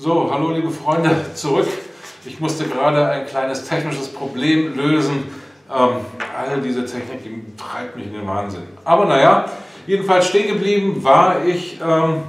So, hallo liebe Freunde, zurück. Ich musste gerade ein kleines technisches Problem lösen. Ähm, all diese Technik die treibt mich in den Wahnsinn. Aber naja, jedenfalls stehen geblieben war ich ähm,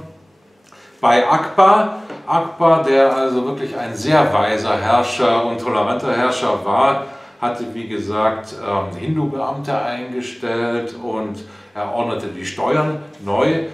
bei Akbar. Akbar, der also wirklich ein sehr weiser Herrscher und toleranter Herrscher war, hatte wie gesagt ähm, Hindu-Beamte eingestellt und er ordnete die Steuern neu. Ähm,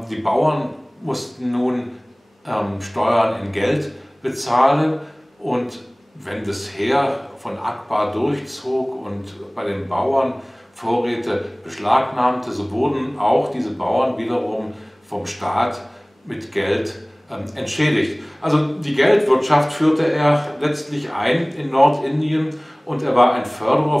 die Bauern mussten nun ähm, Steuern in Geld bezahlen und wenn das Heer von Akbar durchzog und bei den Bauern Vorräte beschlagnahmte, so wurden auch diese Bauern wiederum vom Staat mit Geld ähm, entschädigt. Also die Geldwirtschaft führte er letztlich ein in Nordindien und er war ein Förderer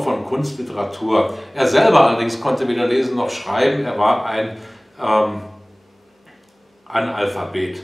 von Kunstliteratur. Er selber allerdings konnte weder lesen noch schreiben, er war ein ähm, Analphabet.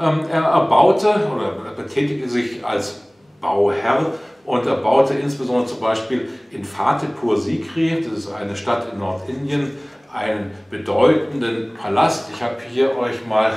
Ähm, er erbaute oder betätigte sich als Bauherr und er baute insbesondere zum Beispiel in Fatehpur Sikri, das ist eine Stadt in Nordindien, einen bedeutenden Palast. Ich habe hier euch mal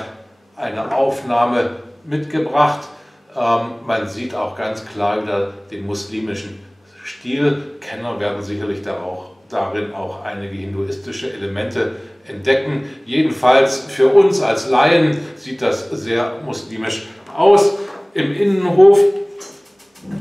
eine Aufnahme mitgebracht. Ähm, man sieht auch ganz klar wieder den muslimischen Stil. Kenner werden sicherlich da auch, darin auch einige hinduistische Elemente entdecken. Jedenfalls für uns als Laien sieht das sehr muslimisch aus. Im Innenhof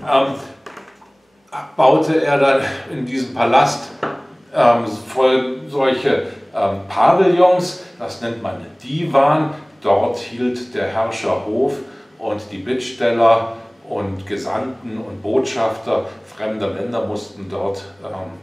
ähm, baute er dann in diesem Palast ähm, voll solche ähm, Pavillons, das nennt man Divan. Dort hielt der Herrscher Hof und die Bittsteller und Gesandten und Botschafter fremder Länder mussten dort ähm,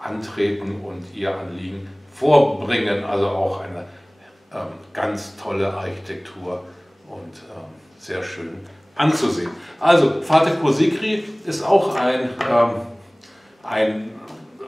antreten und ihr Anliegen vorbringen. Also auch eine ähm, ganz tolle Architektur und ähm, sehr schön anzusehen. Also Fatehpur Sikri ist auch ein, ähm, ein,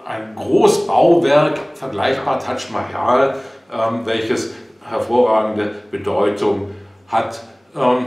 ein Großbauwerk, vergleichbar Taj Mahal, ähm, welches hervorragende Bedeutung hat. Ähm,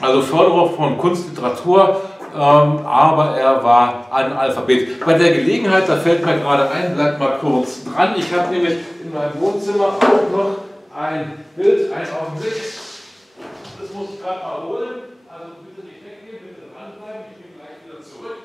also Förderer von Kunst, Literatur, aber er war Analphabet. Bei der Gelegenheit, da fällt mir gerade ein, bleibt mal kurz dran. Ich habe nämlich in meinem Wohnzimmer auch noch ein Bild, ein Augenblick. Das muss ich gerade mal holen. Also bitte nicht weggehen, bitte dranbleiben. Ich bin gleich wieder zurück.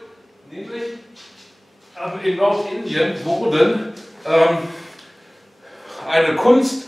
Nämlich also in Nordindien wurden ähm, eine Kunst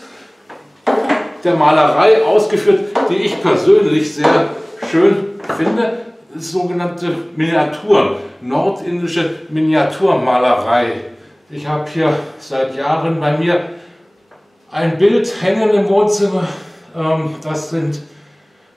der Malerei ausgeführt, die ich persönlich sehr schön finde sogenannte Miniaturen, nordindische Miniaturmalerei. Ich habe hier seit Jahren bei mir ein Bild hängen im Wohnzimmer. Ähm, das sind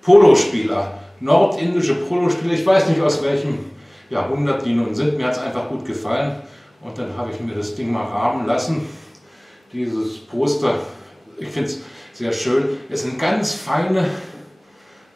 Polospieler, nordindische Polospieler. Ich weiß nicht aus welchem Jahrhundert die nun sind. Mir hat es einfach gut gefallen und dann habe ich mir das Ding mal rahmen lassen. Dieses Poster, ich finde es sehr schön. Es sind ganz feine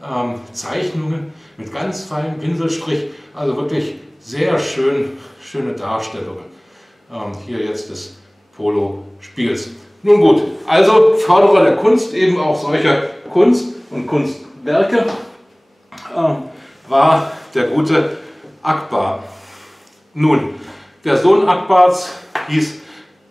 ähm, Zeichnungen mit ganz feinem Pinselstrich, also wirklich sehr schön, schöne Darstellungen. Ähm, hier jetzt des Polo-Spiels. Nun gut, also Förderer der Kunst, eben auch solcher Kunst und Kunstwerke, ähm, war der gute Akbar. Nun, der Sohn Akbars hieß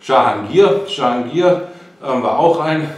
Jahangir. Jahangir äh, war auch ein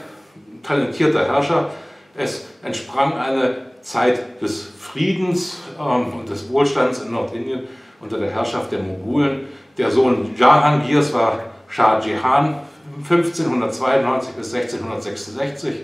talentierter Herrscher. Es entsprang eine Zeit des Friedens ähm, und des Wohlstands in Nordindien unter der Herrschaft der Mogulen. Der Sohn Jahangirs war Shah Jahan 1592 bis 1666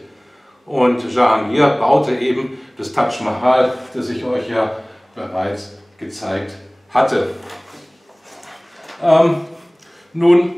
und Jahangir baute eben das Taj Mahal, das ich euch ja bereits gezeigt hatte. Ähm, nun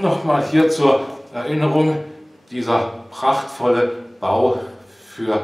nochmal hier zur Erinnerung dieser prachtvolle Bau für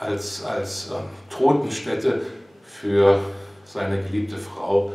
als, als ähm, Totenstätte für seine geliebte Frau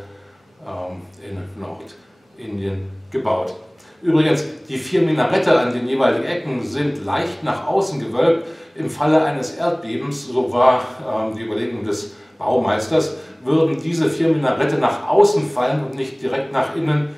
ähm, in Nordindien gebaut. Übrigens, die vier Minarette an den jeweiligen Ecken sind leicht nach außen gewölbt. Im Falle eines Erdbebens, so war ähm, die Überlegung des Baumeisters, würden diese vier Minarette nach außen fallen und nicht direkt nach innen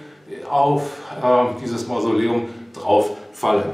auf äh, dieses Mausoleum drauf fallen.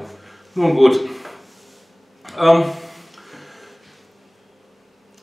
Nun gut. Ähm,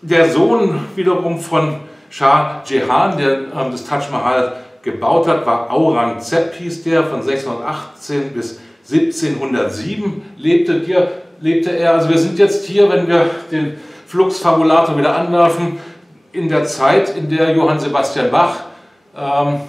der Sohn wiederum von Shah Jahan, der ähm, das Taj Mahal gebaut hat, war Aurangzeb, hieß der, von 618 bis 1707 lebte, hier, lebte er. Also wir sind jetzt hier, wenn wir den Flux Fabulator wieder anwerfen. In der Zeit, in der Johann Sebastian Bach ähm,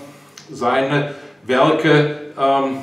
seine Werke ähm,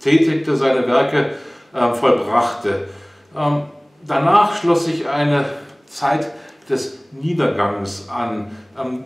tätigte, seine Werke äh, vollbrachte. Ähm, danach schloss sich eine Zeit des Niedergangs an. Ähm,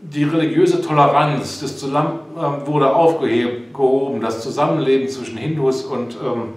die religiöse Toleranz das Zusammen äh, wurde aufgehoben, das Zusammenleben zwischen Hindus und, ähm,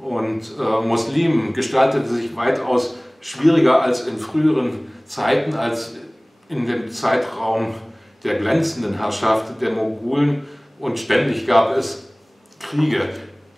und äh, Muslimen gestaltete sich weitaus schwieriger als in früheren Zeiten, als in dem Zeitraum der glänzenden Herrschaft der Mogulen und ständig gab es Kriege.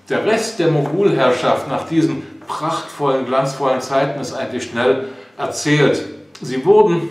Der Rest der Mogulherrschaft nach diesen prachtvollen, glanzvollen Zeiten ist eigentlich schnell erzählt. Sie wurden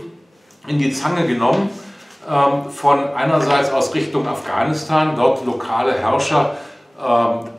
in die Zange genommen ähm, von einerseits aus Richtung Afghanistan, dort lokale Herrscher ähm,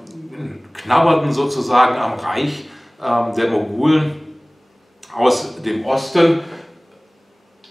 knabberten sozusagen am Reich ähm, der Mogulen aus dem Osten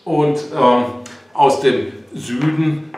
und ähm, aus dem Süden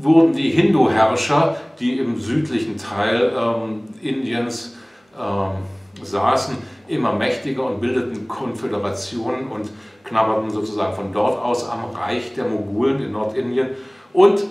wurden die Hindu-Herrscher, die im südlichen Teil ähm, Indiens ähm, saßen, immer mächtiger und bildeten Konföderationen und knabberten sozusagen von dort aus am Reich der Mogulen in Nordindien. Und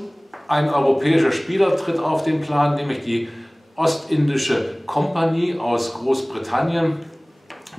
ein europäischer Spieler tritt auf den Plan, nämlich die Ostindische Kompanie aus Großbritannien,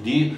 die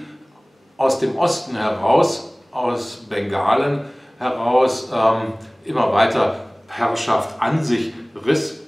aus dem Osten heraus, aus Bengalen heraus, ähm, immer weiter Herrschaft an sich riss,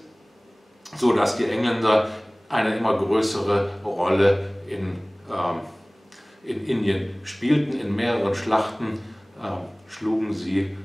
sodass die Engländer eine immer größere Rolle in, ähm, in Indien spielten. In mehreren Schlachten ähm, schlugen sie ähm,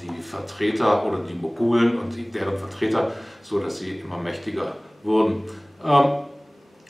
die Vertreter oder die Mogulen und die, deren Vertreter, sodass sie immer mächtiger wurden.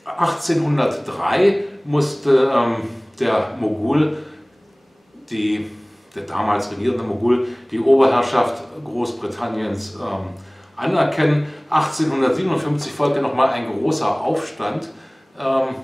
1803 ähm, musste ähm, der Mogul die der damals regierende Mogul, die Oberherrschaft Großbritanniens ähm, anerkennen. 1857 folgte nochmal ein großer Aufstand ähm,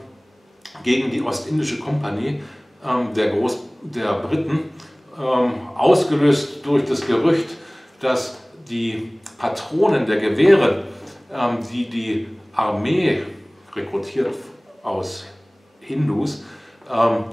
gegen die Ostindische Kompanie ähm, der, Groß der Briten, ähm, ausgelöst durch das Gerücht, dass die Patronen der Gewehre, ähm, die die Armee rekrutiert aus Hindus, ähm,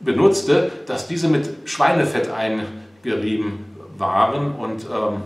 benutzte, dass diese mit Schweinefett eingerieben waren und ähm,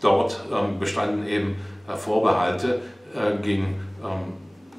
dort ähm, bestanden eben äh, Vorbehalte äh, gegen ähm,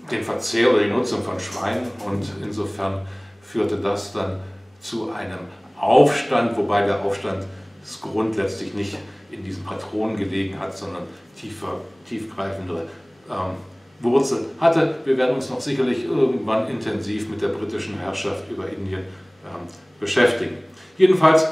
den Verzehr oder die Nutzung von Schweinen und insofern führte das dann zu einem Aufstand, wobei der Aufstand das Grund letztlich nicht in diesen Patronen gelegen hat, sondern tiefer, tiefgreifendere ähm, Wurzel hatte. Wir werden uns noch sicherlich irgendwann intensiv mit der britischen Herrschaft über Indien ähm, beschäftigen. Jedenfalls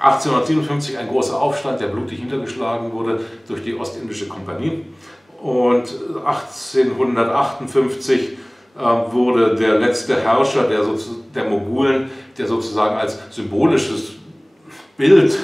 1857 ein großer Aufstand, der blutig niedergeschlagen wurde durch die Ostindische Kompanie. Und 1858 äh, wurde der letzte Herrscher der, der Mogulen, der sozusagen als symbolisches Bild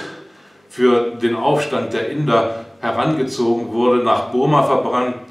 für den Aufstand der Inder herangezogen wurde, nach Burma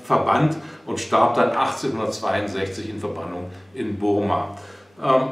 verbannt und starb dann 1862 in Verbannung in Burma. Ähm,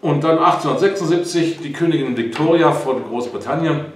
und dann 1876 die Königin Victoria von Großbritannien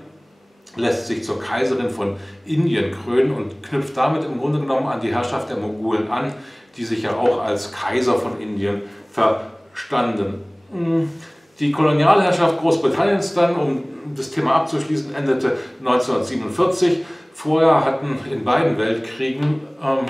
lässt sich zur Kaiserin von Indien krönen und knüpft damit im Grunde genommen an die Herrschaft der Mogulen an, die sich ja auch als Kaiser von Indien verstanden. Hm, die Kolonialherrschaft Großbritanniens dann, um das Thema abzuschließen, endete 1947 Vorher hatten in beiden Weltkriegen ähm,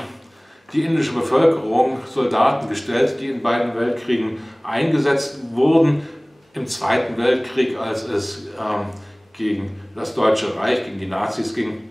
die indische Bevölkerung Soldaten gestellt, die in beiden Weltkriegen eingesetzt wurden. Im Zweiten Weltkrieg, als es ähm, gegen das Deutsche Reich, gegen die Nazis ging,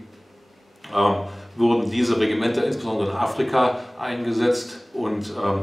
ähm, wurden diese Regimenter insbesondere in Afrika eingesetzt und ähm,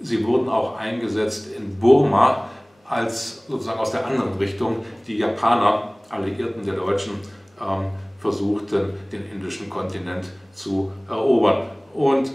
sie wurden auch eingesetzt in Burma als sozusagen aus der anderen Richtung die Japaner, Alliierten der Deutschen, ähm, versuchten, den indischen Kontinent zu erobern. Und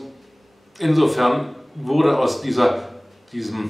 insofern wurde aus dieser, diesem,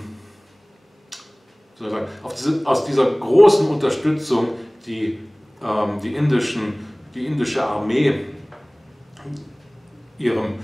sagen, diese, aus dieser großen Unterstützung, die ähm, die, indischen, die indische Armee ihrem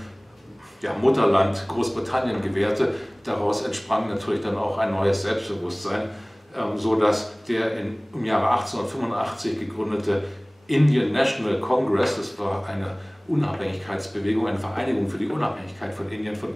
ja, Mutterland Großbritannien gewährte, daraus entsprang natürlich dann auch ein neues Selbstbewusstsein, ähm, so dass der in, im Jahre 1885 gegründete Indian National Congress, das war eine Unabhängigkeitsbewegung, eine Vereinigung für die Unabhängigkeit von Indien, von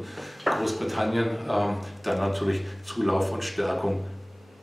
Großbritannien, ähm, dann natürlich Zulauf und Stärkung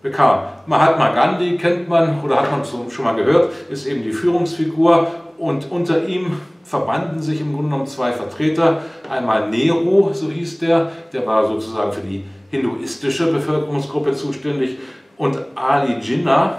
bekam. Mahatma Gandhi kennt man oder hat man schon mal gehört, ist eben die Führungsfigur und unter ihm verbanden sich im Grunde genommen zwei Vertreter. Einmal Nehru, so hieß der, der war sozusagen für die hinduistische Bevölkerungsgruppe zuständig und Ali Jinnah,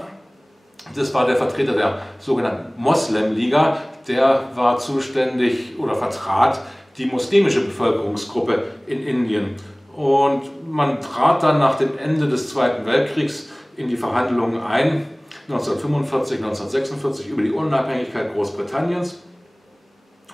das war der Vertreter der sogenannten Moslem-Liga, der war zuständig oder vertrat die muslimische Bevölkerungsgruppe in Indien. Und man trat dann nach dem Ende des Zweiten Weltkriegs in die Verhandlungen ein, 1945, 1946, über die Unabhängigkeit Großbritanniens.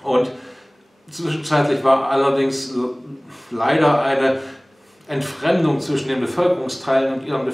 Und zwischenzeitlich war allerdings leider eine Entfremdung zwischen den Bevölkerungsteilen und ihren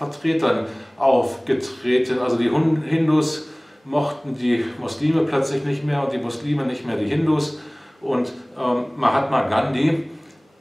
Vertretern aufgetreten. Also die Hindus mochten die Muslime plötzlich nicht mehr und die Muslime nicht mehr die Hindus. Und ähm, Mahatma Gandhi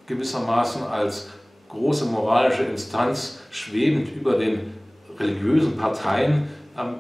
gewissermaßen als große moralische Instanz schwebend über den religiösen Parteien ähm,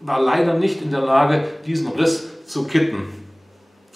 war leider nicht in der Lage, diesen Riss zu kitten.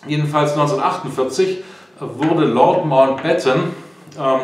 Jedenfalls 1948 wurde Lord Mountbatten ähm,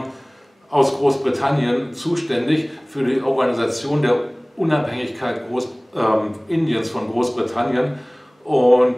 aus Großbritannien zuständig für die Organisation der Unabhängigkeit Groß, ähm, Indiens von Großbritannien. Und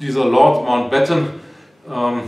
dieser Lord Mountbatten, ähm,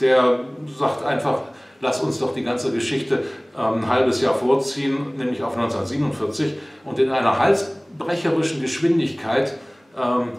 der sagt einfach, lass uns doch die ganze Geschichte ähm, ein halbes Jahr vorziehen, nämlich auf 1947. Und in einer halsbrecherischen Geschwindigkeit ähm,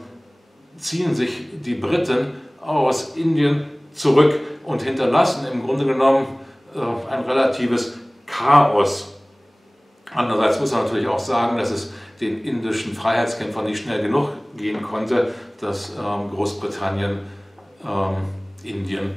ziehen sich die Briten aus Indien zurück und hinterlassen im Grunde genommen ein relatives Chaos. Andererseits muss man natürlich auch sagen, dass es den indischen Freiheitskämpfern nicht schnell genug gehen konnte, dass ähm, Großbritannien ähm, Indien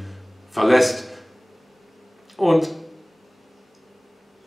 verlässt. Und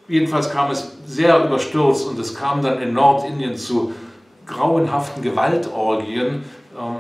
jedenfalls kam es sehr überstürzt und es kam dann in Nordindien zu grauenhaften Gewaltorgien. Ähm,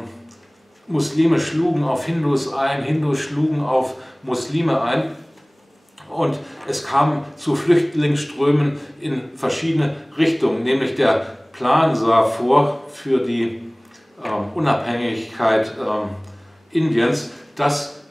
Muslime schlugen auf Hindus ein, Hindus schlugen auf Muslime ein. Und es kam zu Flüchtlingsströmen in verschiedene Richtungen, nämlich der Plan sah vor für die ähm, Unabhängigkeit ähm, Indiens, dass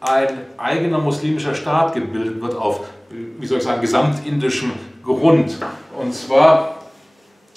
ein eigener muslimischer Staat gebildet wird auf, wie soll ich sagen, gesamtindischem Grund. Und zwar,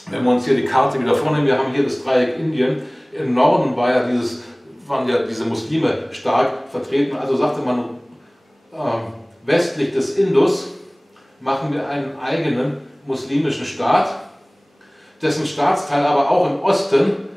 wenn wir uns hier die Karte wieder vornehmen, wir haben hier das Dreieck Indien. Im Norden war ja dieses, waren ja diese Muslime stark vertreten, also sagte man, äh, westlich des Indus machen wir einen eigenen muslimischen Staat, dessen Staatsteil aber auch im Osten,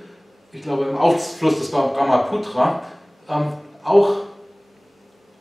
ich glaube im Ausfluss des Brahmaputra, ähm, auch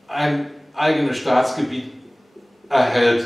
ein eigenes Staatsgebiet erhält.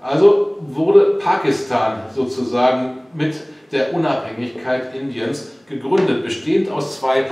Also wurde Pakistan sozusagen mit der Unabhängigkeit Indiens gegründet, bestehend aus zwei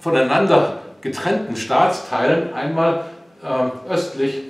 voneinander getrennten Staatsteilen, einmal ähm, östlich,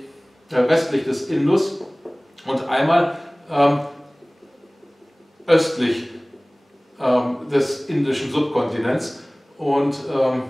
äh, westlich des Indus und einmal ähm, östlich ähm, des indischen Subkontinents. Und ähm,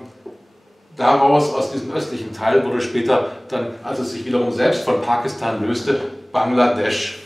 daraus, aus diesem östlichen Teil, wurde später dann, als es sich wiederum selbst von Pakistan löste, Bangladesch.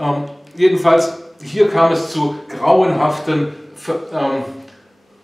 Ähm, jedenfalls, hier kam es zu grauenhaften, ähm,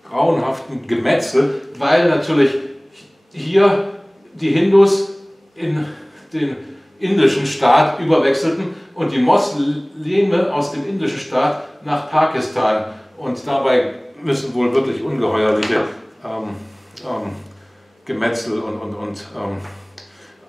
grauenhaften Gemetzel, weil natürlich hier die Hindus in den indischen Staat überwechselten und die Mosleme aus dem indischen Staat nach Pakistan. Und dabei müssen wohl wirklich ungeheuerliche ähm, ähm, Gemetzel und, und, und ähm,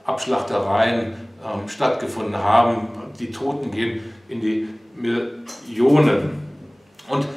Abschlachtereien ähm, stattgefunden haben. Die Toten gehen in die Millionen. Und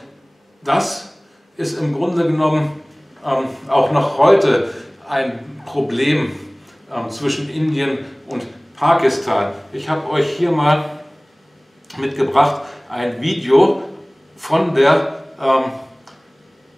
das ist im Grunde genommen ähm, auch noch heute ein Problem ähm, zwischen Indien und Pakistan. Ich habe euch hier mal mitgebracht ein Video von der ähm,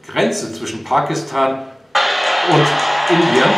Grenze zwischen Pakistan und Indien.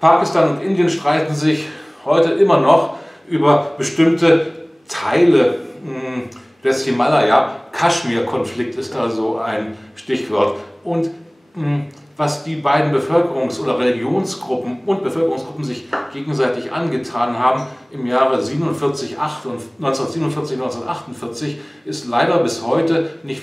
Pakistan und Indien streiten sich heute immer noch über bestimmte Teile hm, des Himalaya. Kaschmir-Konflikt ist da so ein Stichwort. Und hm, was die beiden Bevölkerungs- oder Religionsgruppen und Bevölkerungsgruppen sich gegenseitig angetan haben im Jahre 47, 1947, 1948, ist leider bis heute nicht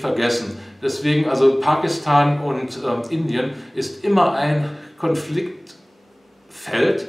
vergessen. Deswegen, also Pakistan und äh, Indien ist immer ein Konfliktfeld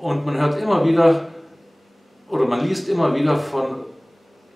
und man hört immer wieder oder man liest immer wieder von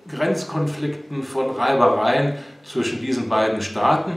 Grenzkonflikten, von Reibereien zwischen diesen beiden Staaten,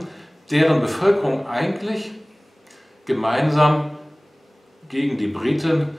deren Bevölkerung eigentlich gemeinsam gegen die Briten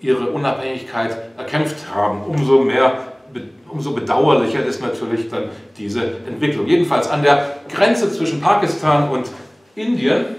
ihre Unabhängigkeit erkämpft haben. Umso mehr, umso bedauerlicher ist natürlich dann diese Entwicklung. Jedenfalls an der Grenze zwischen Pakistan und Indien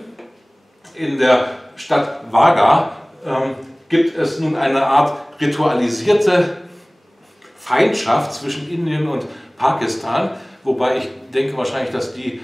in der Stadt Vaga ähm, gibt es nun eine Art ritualisierte Feindschaft zwischen Indien und Pakistan, wobei ich denke wahrscheinlich, dass die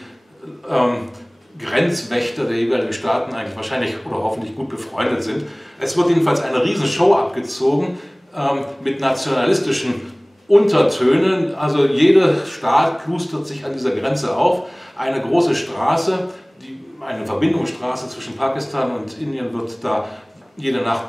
ähm, Grenzwächter der jeweiligen Staaten eigentlich wahrscheinlich oder hoffentlich gut befreundet sind. Es wird jedenfalls eine Riesenshow abgezogen ähm, mit nationalistischen Untertönen. Also jeder Staat plustert sich an dieser Grenze auf. Eine große Straße, die, eine Verbindungsstraße zwischen Pakistan und Indien wird da jede Nacht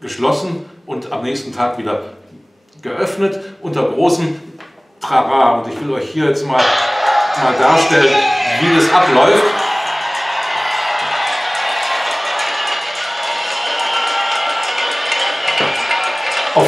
geschlossen und am nächsten Tag wieder geöffnet unter großem Trara. Und ich will euch hier jetzt mal, mal darstellen, wie das abläuft.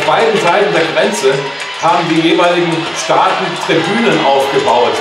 Beiden Seiten der Grenze haben die jeweiligen Staaten Tribünen aufgebaut.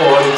Und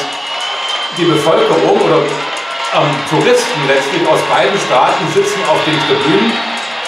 die Bevölkerung oder ähm, Touristen letztlich aus beiden Staaten sitzen auf den Tribünen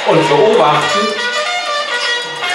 und beobachten,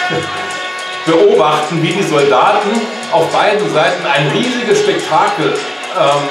beobachten, wie die Soldaten auf beiden Seiten ein riesiges Spektakel ähm,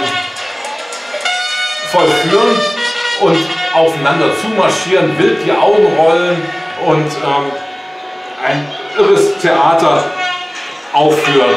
vollführen und aufeinander zumarschieren, wild die Augen rollen und ähm, ein irres Theater aufführen.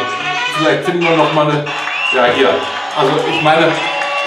Vielleicht finden wir noch mal eine, ja hier. Also ich meine,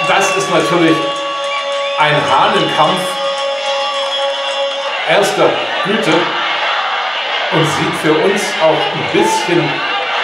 das ist natürlich ein Hahnenkampf erster Güte und sieht für uns auch ein bisschen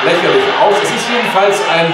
lächerlich aus. Es ist jedenfalls ein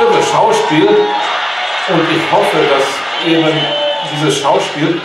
irres Schauspiel und ich hoffe, dass eben dieses Schauspiel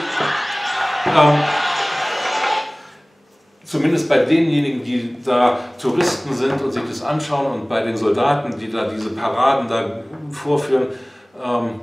ähm, zumindest bei denjenigen, die da Touristen sind und sich das anschauen und bei den Soldaten, die da diese Paraden da vorführen, ähm,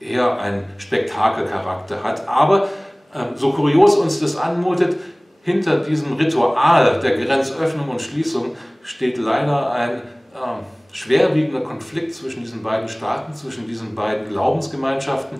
eher einen Spektakelcharakter hat. Aber ähm, so kurios uns das anmutet, hinter diesem Ritual der Grenzöffnung und Schließung steht leider ein ähm, schwerwiegender Konflikt zwischen diesen beiden Staaten, zwischen diesen beiden Glaubensgemeinschaften,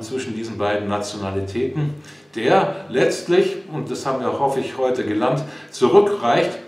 zwischen diesen beiden Nationalitäten, der letztlich, und das haben wir, hoffe ich, heute gelernt, zurückreicht,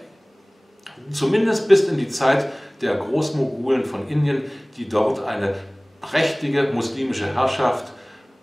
zumindest bis in die Zeit der Großmogulen von Indien, die dort eine prächtige muslimische Herrschaft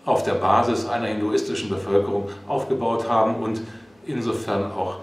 auf der Basis einer hinduistischen Bevölkerung aufgebaut haben und insofern auch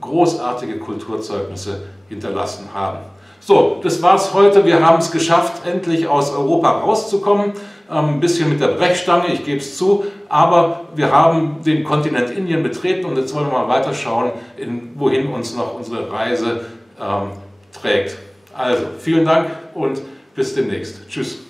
großartige Kulturzeugnisse hinterlassen haben. So, das war's heute. Wir haben es geschafft, endlich aus Europa rauszukommen. Ähm, ein bisschen mit der Brechstange, ich gebe es zu, aber wir haben den Kontinent Indien betreten und jetzt wollen wir mal weiterschauen, in, wohin uns noch unsere Reise ähm, trägt. Also, vielen Dank und bis demnächst. Tschüss.